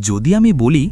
যদি আমি বলি,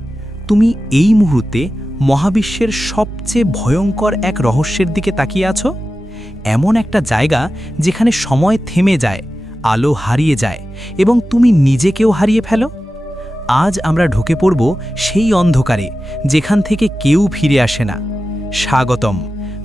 তুমি এই মুহূর্তে মহাবিশ্বের সবচেয়ে ভয়ঙ্কর এক রহস্যের দিকে তাকিয়ে আছো? এমন একটা জায়গা যেখানে সময় থেমে যায়, আলো হারিয়ে যায় এবং তুমি নিজেকেও হারিয়ে ফেলো? আজ আমরা ঢুকে পড়ব সেই অন্ধকারে, যেখান থেকে কেউ ফিরে আসে না। স্বাগতম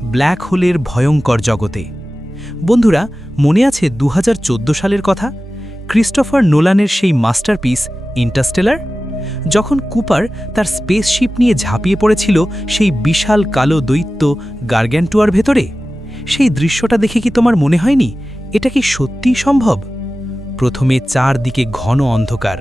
ব্ল্যাক হোলের ভয়ঙ্কর জগতে। বন্ধুরা, মনে আছে দু হাজার চোদ্দ সালের কথা? ক্রিস্টোফার নোলানের সেই মাস্টারপিস ইন্টারস্টেলার? যখন কুপার তার স্পেসশিপ নিয়ে ঝাঁপিয়ে পড়েছিল সেই বিশাল কালো দৈত্য গার্গ্যান্টুয়ার ভেতরে? সেই দৃশ্যটা দেখে কি তোমার মনে হয়নি? এটা কি সত্যিই সম্ভব? প্রথমে চারদিকে ঘন অন্ধকার,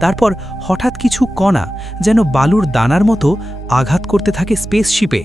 তারপর হঠাৎ কিছু কণা যেন বালুর দানার মতো আঘাত করতে থাকে স্পেসশিপে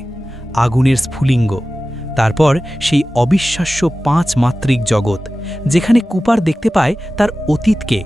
আগুনের স্ফুলিঙ্গ। তারপর সেই অবিশ্বাস্য পাঁচ মাত্রিক জগৎ, যেখানে কুপার দেখতে পায় তার অতীতকে।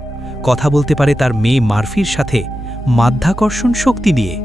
কথা বলতে পারে তার মেয়ে মারফির সাথে। মাধ্যাকর্ষণ শক্তি দিয়ে।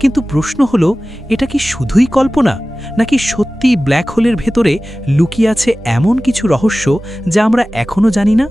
কিন্তু প্রশ্ন হলো, এটা কি শুধুই কল্পনা, নাকি সত্যি ব্ল্যাক হোলের ভেতরে লুকিয়ে আছে এমন কিছু রহস্য যা আমরা এখনও জানি না?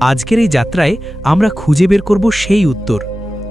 আজকের এই যাত্রায় আমরা খুঁজে বের করব সেই উত্তর।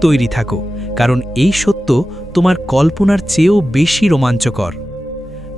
তৈরি থাকো, কারণ এই সত্য তোমার কল্পনার চেয়েও বেশি রোমাঞ্চকর।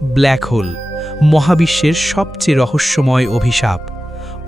ব্ল্যাক হোল, মহাবিশ্বের সবচেয়ে রহস্যময় অভিশাপ।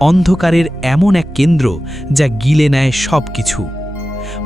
অন্ধকারের এমন এক কেন্দ্র যা গিলে নেয় সব কিছু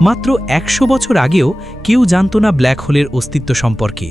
মাত্র একশো বছর আগেও কেউ জানত না ব্ল্যাক হোলের অস্তিত্ব সম্পর্কে।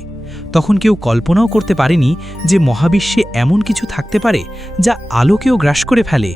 তখন কেউ কল্পনাও করতে পারেনি যে মহাবিশ্বে এমন কিছু থাকতে পারে যা আলোকেও গ্রাস করে ফেলে।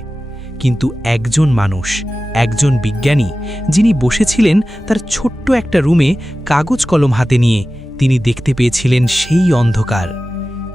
কিন্তু একজন মানুষ, একজন বিজ্ঞানী, যিনি বসেছিলেন তার ছোট্ট একটা রুমে কাগজ কলম হাতে নিয়ে, তিনি দেখতে পেয়েছিলেন সেই অন্ধকার,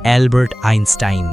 অ্যালবার্ট আইনস্টাইন।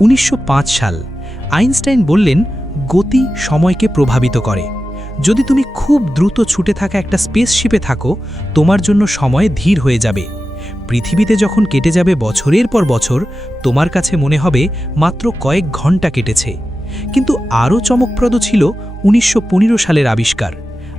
উনিশশো পাঁচ সাল, আইনস্টাইন বললেন, গতি সময়কে প্রভাবিত করে। যদি তুমি খুব দ্রুত ছুটে থাকা একটা স্পেসশিপে থাকো, তোমার জন্য সময় ধীর হয়ে যাবে। পৃথিবীতে যখন কেটে যাবে বছরের পর বছর, তোমার কাছে মনে হবে মাত্র কয়েক ঘণ্টা কেটেছে। কিন্তু আরও চমকপ্রদ ছিল উনিশশো পনেরো সালের আবিষ্কার,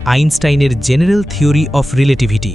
আইনস্টাইনের জেনারেল থিওরি অফ রিলেটিভিটি।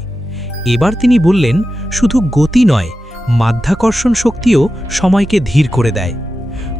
এবার তিনি বললেন, শুধু গতি নয়, মাধ্যাকর্ষণ শক্তিও সময়কে ধীর করে দেয়।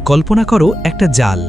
কল্পনা করো একটা জাল,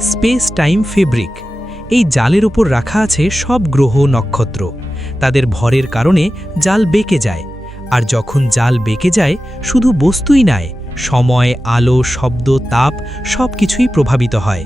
স্পেস টাইম ফেব্রিক। এই জালের ওপর রাখা আছে সব গ্রহ নক্ষত্র। তাদের ভরের কারণে জাল বেঁকে যায়। আর যখন জাল বেঁকে যায়, শুধু বস্তুই নয় সময়, আলো, শব্দ, তাপ সব কিছুই প্রভাবিত হয়।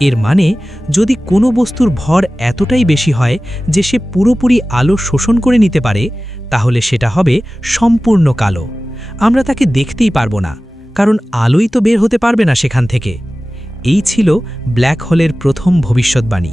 এর মানে যদি কোনো বস্তুর ভর এতটাই বেশি হয় যে সে পুরোপুরি আলো শোষণ করে নিতে পারে, তাহলে সেটা হবে সম্পূর্ণ কালো। আমরা তাকে দেখতেই পারব না, কারণ আলোই তো বের হতে পারবে না সেখান থেকে। এই ছিল ব্ল্যাক হোলের প্রথম ভবিষ্যৎবাণী।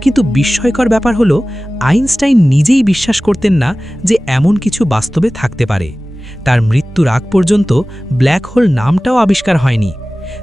কিন্তু বিস্ময়কর ব্যাপার হলো, আইনস্টাইন নিজেই বিশ্বাস করতেন না যে এমন কিছু বাস্তবে থাকতে পারে। তার মৃত্যুর আগ পর্যন্ত ব্ল্যাক হোল নামটাও আবিষ্কার হয়নি।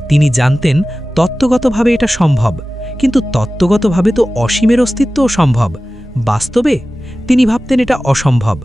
তিনি জানতেন, তত্ত্বগতভাবে এটা সম্ভব, কিন্তু তত্ত্বগতভাবে তো অসীমের অস্তিত্বও সম্ভব। বাস্তবে তিনি ভাবতেন এটা অসম্ভব,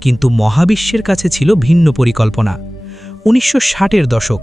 কিন্তু মহাবিশ্বের কাছে ছিল ভিন্ন পরিকল্পনা। উনিশশো ষাটের দশক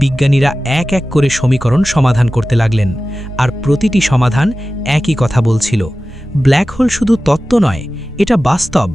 বিজ্ঞানীরা এক এক করে সমীকরণ সমাধান করতে লাগলেন আর প্রতিটি সমাধান একই কথা বলছিল। ব্ল্যাক হোল শুধু তত্ত্ব নয়, এটা বাস্তব।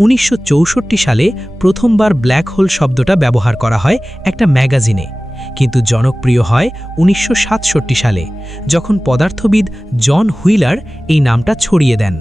উনিশশো চৌষট্টি সালে প্রথমবার ব্ল্যাক হোল শব্দটা ব্যবহার করা হয় একটা ম্যাগাজিনে, কিন্তু জনপ্রিয় হয় উনিশশো সাতষট্টি সালে, যখন পদার্থবিদ জন হুইলার এই নামটা ছড়িয়ে দেন।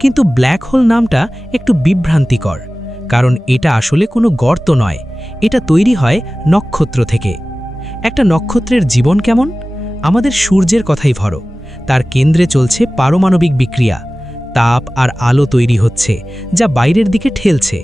কিন্তু ব্ল্যাক হোল নামটা একটু বিভ্রান্তিকর, কারণ এটা আসলে কোনো গর্ত নয় এটা তৈরি হয় নক্ষত্র থেকে। একটা নক্ষত্রের জীবন কেমন? আমাদের সূর্যের কথাই ভরো তার কেন্দ্রে চলছে পারমাণবিক বিক্রিয়া। তাপ আর আলো তৈরি হচ্ছে, যা বাইরের দিকে ঠেলছে,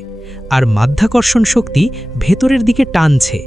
আর মাধ্যাকর্ষণ শক্তি ভেতরের দিকে টানছে।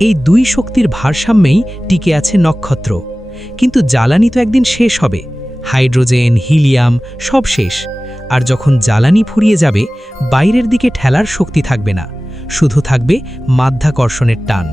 এই দুই শক্তির ভারসাম্যেই টিকে আছে নক্ষত্র। কিন্তু জ্বালানি তো একদিন শেষ হবে। হাইড্রোজেন, হিলিয়াম সব শেষ। আর যখন জ্বালানি ফুরিয়ে যাবে, বাইরের দিকে ঠেলার শক্তি থাকবে না। শুধু থাকবে মাধ্যাকর্ষণের টান।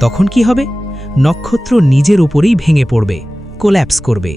তখন কি হবে? নক্ষত্র নিজের উপরেই ভেঙে পড়বে, কোল্যাপস করবে।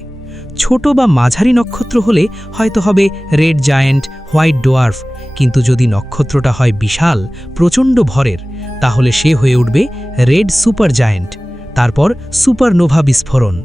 ছোট বা মাঝারি নক্ষত্র হলে হয়তো হবে রেড জায়ান্ট, হোয়াইট ডোয়ার্ফ, কিন্তু যদি নক্ষত্রটা হয় বিশাল, প্রচণ্ড ভরের, তাহলে সে হয়ে উঠবে রেড সুপার জায়ান্ট, তারপর সুপারনোভা বিস্ফোরণ।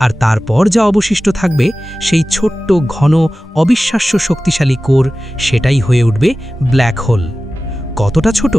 আর তারপর যা অবশিষ্ট থাকবে, সেই ছোট্ট, ঘন, অবিশ্বাস্য শক্তিশালী কোর, সেটাই হয়ে উঠবে ব্ল্যাক হোল। কতটা ছোট?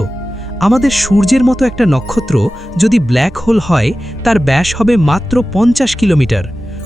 আমাদের সূর্যের মতো একটা নক্ষত্র যদি ব্ল্যাক হোল হয়, তার ব্যাস হবে মাত্র পঞ্চাশ কিলোমিটার।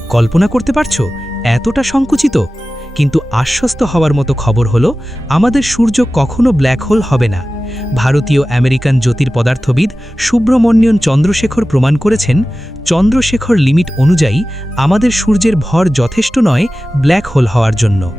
কল্পনা করতে পারছ? এতটা সংকুচিত। কিন্তু আশ্বস্ত হওয়ার মতো খবর হলো, আমাদের সূর্য কখনো ব্ল্যাক হোল হবে না। ভারতীয় আমেরিকান জ্যোতির্পদার্থবিদ সুব্রমণ্যন চন্দ্রশেখর প্রমাণ করেছেন, চন্দ্রশেখর লিমিট অনুযায়ী আমাদের সূর্যের ভর যথেষ্ট নয় ব্ল্যাক হোল হওয়ার জন্য।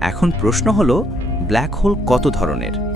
এখন প্রশ্ন হলো, ব্ল্যাক হোল কত ধরনের?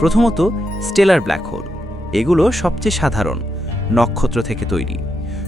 প্রথমত স্টেলার ব্ল্যাক হোল। এগুলো সবচেয়ে সাধারণ নক্ষত্র থেকে তৈরি।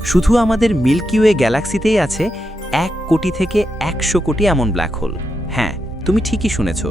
শুধু আমাদের মিল্কি ওয়ে গ্যালাক্সিতেই আছে এক কোটি থেকে একশো কোটি এমন ব্ল্যাক হোল। হ্যাঁ তুমি ঠিকই শুনেছ।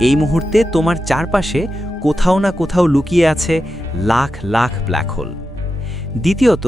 এই মুহূর্তে তোমার চারপাশে কোথাও না কোথাও লুকিয়ে আছে লাখ লাখ ব্ল্যাক হোল। দ্বিতীয়ত,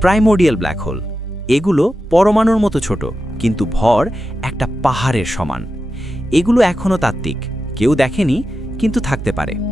প্রাইমোডিয়াল ব্ল্যাক হোল। এগুলো পরমাণুর মতো ছোট, কিন্তু ভর একটা পাহাড়ের সমান। এগুলো এখনও তাত্ত্বিক। কেউ দেখেনি, কিন্তু থাকতে পারে।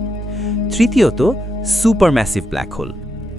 তৃতীয়ত, সুপারম্যাসিভ ব্ল্যাক হোল।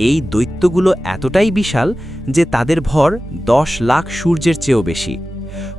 এই দৈত্যগুলো এতটাই বিশাল যে তাদের ভর দশ লাখ সূর্যের চেয়েও বেশি।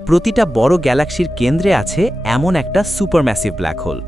প্রতিটা বড় গ্যালাক্সির কেন্দ্রে আছে এমন একটা সুপারম্যাসিভ ব্ল্যাক হোল।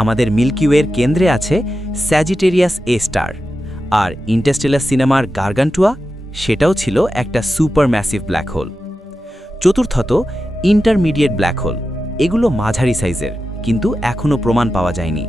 আমাদের মিল্কিওয়ের কেন্দ্রে আছে স্যাজিটেরিয়াস এ স্টার, আর ইন্টারস্টেলার সিনেমার গার্গান্টুয়া, সেটাও ছিল একটা সুপারম্যাসিভ ব্ল্যাক হোল। চতুর্থত, ইন্টারমিডিয়েট ব্ল্যাক হোল। এগুলো মাঝারি সাইজের, কিন্তু এখনও প্রমাণ পাওয়া যায়নি।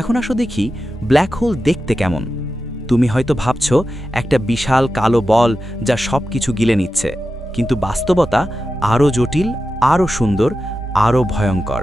এখন আসো দেখি ব্ল্যাক হোল দেখতে কেমন। তুমি হয়তো ভাবছ, একটা বিশাল কালো বল যা সব কিছু গিলে নিচ্ছে, কিন্তু বাস্তবতা আরও জটিল আরও সুন্দর আরও ভয়ঙ্কর।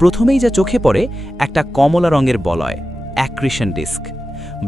প্রথমেই যা চোখে পড়ে, একটা কমলা রঙের বলয়, অ্যাক্রিশন ডিস্ক।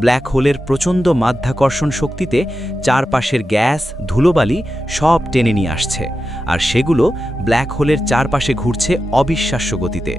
ব্ল্যাক হোলের প্রচণ্ড মাধ্যাকর্ষণ শক্তিতে চারপাশের গ্যাস, ধুলোবালি সব টেনে নিয়ে আসছে, আর সেগুলো ব্ল্যাক হোলের চারপাশে ঘুরছে অবিশ্বাস্য গতিতে।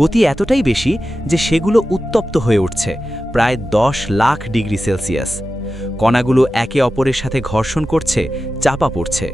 গতি এতটাই বেশি যে সেগুলো উত্তপ্ত হয়ে উঠছে, প্রায় দশ লাখ ডিগ্রি সেলসিয়াস। কণাগুলো একে অপরের সাথে ঘর্ষণ করছে, চাপা পড়ছে,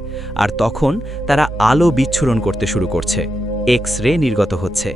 আর তখন তারা আলো বিচ্ছুরণ করতে শুরু করছে এক্স রে নির্গত হচ্ছে।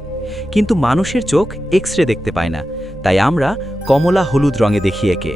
কিন্তু মানুষের চোখ এক্স রে দেখতে পায় না, তাই আমরা কমলা হলুদ রঙে দেখি একে।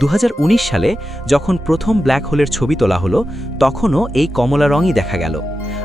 দুহাজার উনিশ সালে যখন প্রথম ব্ল্যাক হোলের ছবি তোলা হলো, তখনও এই কমলা রঙই দেখা গেল,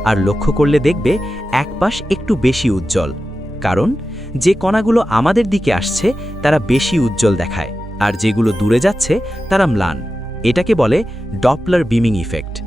আর লক্ষ্য করলে দেখবে এক পাশ একটু বেশি উজ্জ্বল। কারণ, যে কণাগুলো আমাদের দিকে আসছে, তারা বেশি উজ্জ্বল দেখায়, আর যেগুলো দূরে যাচ্ছে, তারা ম্লান। এটাকে বলে ডপলার বিমিং ইফেক্ট।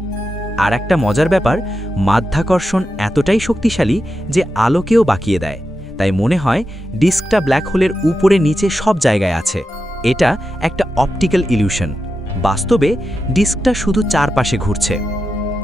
আর একটা মজার ব্যাপার, মাধ্যাকর্ষণ এতটাই শক্তিশালী যে আলোকেও বাকিয়ে দেয়। তাই মনে হয়, ডিস্কটা ব্ল্যাক হোলের উপরে নিচে সব জায়গায় আছে। এটা একটা অপটিক্যাল ইলিউশন। বাস্তবে, ডিস্কটা শুধু চারপাশে ঘুরছে।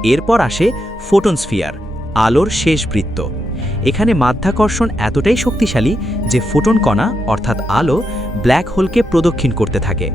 এরপর আসে ফোটনস্ফিয়ার, আলোর শেষ বৃত্ত। এখানে মাধ্যাকর্ষণ এতটাই শক্তিশালী যে ফোটন কণা, অর্থাৎ আলো, ব্ল্যাক হোলকে প্রদক্ষিণ করতে থাকে।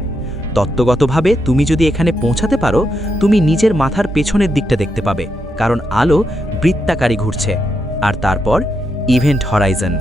তত্ত্বগতভাবে তুমি যদি এখানে পৌঁছাতে পারো, তুমি নিজের মাথার পেছনের দিকটা দেখতে পাবে, কারণ আলো বৃত্তাকারী ঘুরছে। আর তারপর, ইভেন্ট হরাইজন,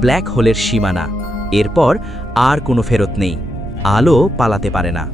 ব্ল্যাক হোলের সীমানা। এরপর আর কোনো ফেরত নেই, আলো পালাতে পারে না।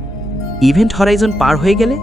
ইভেন্ট হরাইজন পার হয়ে গেলে,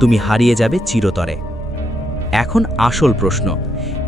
তুমি হারিয়ে যাবে চিরতরে। এখন আসল প্রশ্ন,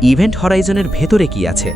ইভেন্ট হরাইজনের ভেতরে কি আছে?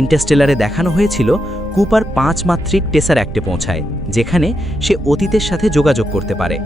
ইন্টারস্টেলারে দেখানো হয়েছিল কুপার পাঁচ মাত্রিক টেসার অ্যাক্টে পৌঁছায়, যেখানে সে অতীতের সাথে যোগাযোগ করতে পারে।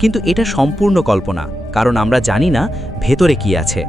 কিন্তু এটা সম্পূর্ণ কল্পনা, কারণ আমরা জানি না ভেতরে কি আছে।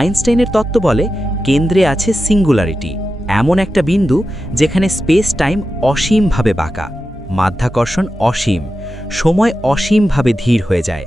আইনস্টাইনের তত্ত্ব বলে কেন্দ্রে আছে সিঙ্গুলারিটি, এমন একটা বিন্দু যেখানে স্পেস টাইম অসীমভাবে বাঁকা, মাধ্যাকর্ষণ অসীম, সময় অসীমভাবে ধীর হয়ে যায়।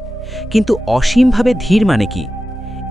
কিন্তু অসীমভাবে ধীর মানে কি?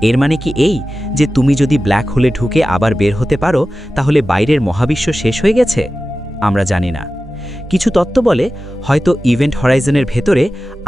এর মানে কি এই, যে তুমি যদি ব্ল্যাক হোলে ঢুকে আবার বের হতে পারো, তাহলে বাইরের মহাবিশ্ব শেষ হয়ে গেছে? আমরা জানি না। কিছু তত্ত্ব বলে, হয়তো ইভেন্ট হরাইজনের ভেতরে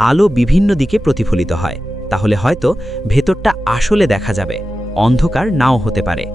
আলো বিভিন্ন দিকে প্রতিফলিত হয়। তাহলে হয়তো ভেতরটা আসলে দেখা যাবে, অন্ধকার নাও হতে পারে।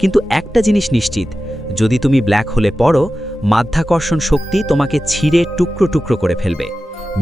কিন্তু একটা জিনিস নিশ্চিত, যদি তুমি ব্ল্যাক হোলে পড়ো, মাধ্যাকর্ষণ শক্তি তোমাকে ছিঁড়ে টুকরো টুকরো করে ফেলবে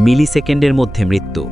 মিলি সেকেন্ডের মধ্যে মৃত্যু।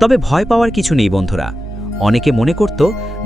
তবে ভয় পাওয়ার কিছু নেই, বন্ধুরা। অনেকে মনে করত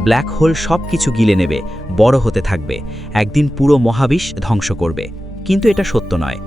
ব্ল্যাক হোল সব কিছু গিলে নেবে, বড় হতে থাকবে, একদিন পুরো মহাবিশ ধ্বংস করবে। কিন্তু এটা সত্য নয়।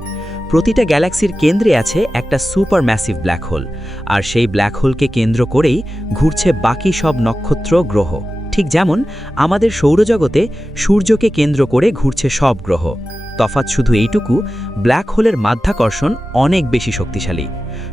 প্রতিটা গ্যালাক্সির কেন্দ্রে আছে একটা সুপার ম্যাসিভ ব্ল্যাক হোল, আর সেই ব্ল্যাক হোলকে কেন্দ্র করেই ঘুরছে বাকি সব নক্ষত্র গ্রহ। ঠিক যেমন আমাদের সৌরজগতে সূর্যকে কেন্দ্র করে ঘুরছে সব গ্রহ। তফাৎ শুধু এইটুকু, ব্ল্যাক হোলের মাধ্যাকর্ষণ অনেক বেশি শক্তিশালী।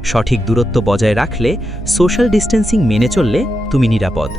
সঠিক দূরত্ব বজায় রাখলে, সোশ্যাল ডিস্টেন্সিং মেনে চললে তুমি নিরাপদ।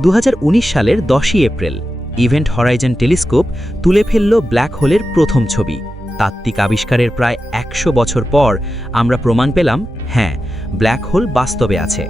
দু হাজার উনিশ সালের দশই এপ্রিল, ইভেন্ট হরাইজন টেলিস্কোপ তুলে ফেলল ব্ল্যাক হোলের প্রথম ছবি। তাত্ত্বিক আবিষ্কারের প্রায় একশো বছর পর আমরা প্রমাণ পেলাম হ্যাঁ ব্ল্যাক হোল বাস্তবে আছে।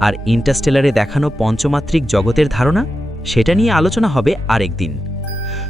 আর ইন্টারস্টেলারে দেখানো পঞ্চমাত্রিক জগতের ধারণা? সেটা নিয়ে আলোচনা হবে আরেক দিন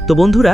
তো বন্ধুরা,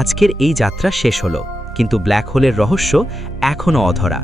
আজকের এই যাত্রা শেষ হলো, কিন্তু ব্ল্যাক হোলের রহস্য এখনও অধরা।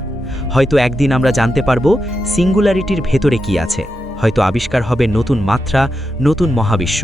হয়তো একদিন আমরা জানতে পারব সিঙ্গুলারিটির ভেতরে কি আছে, হয়তো আবিষ্কার হবে নতুন মাত্রা, নতুন মহাবিশ্ব।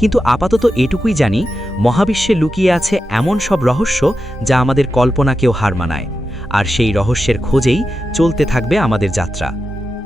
কিন্তু আপাতত এটুকুই জানি, মহাবিশ্বে লুকিয়ে আছে এমন সব রহস্য যা আমাদের কল্পনাকেও হার মানায়, আর সেই রহস্যের খোঁজেই চলতে থাকবে আমাদের যাত্রা।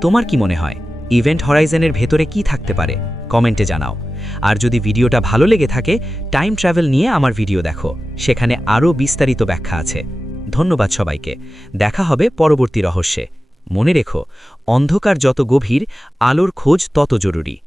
তোমার কি মনে হয়, ইভেন্ট হরাইজনের ভেতরে কি থাকতে পারে? কমেন্টে জানাও। আর যদি ভিডিওটা ভালো লেগে থাকে, টাইম ট্রাভেল নিয়ে আমার ভিডিও দেখো। সেখানে আরও বিস্তারিত ব্যাখ্যা আছে। ধন্যবাদ সবাইকে। দেখা হবে পরবর্তী রহস্যে। মনে রেখো, অন্ধকার যত গভীর, আলোর খোঁজ তত জরুরি।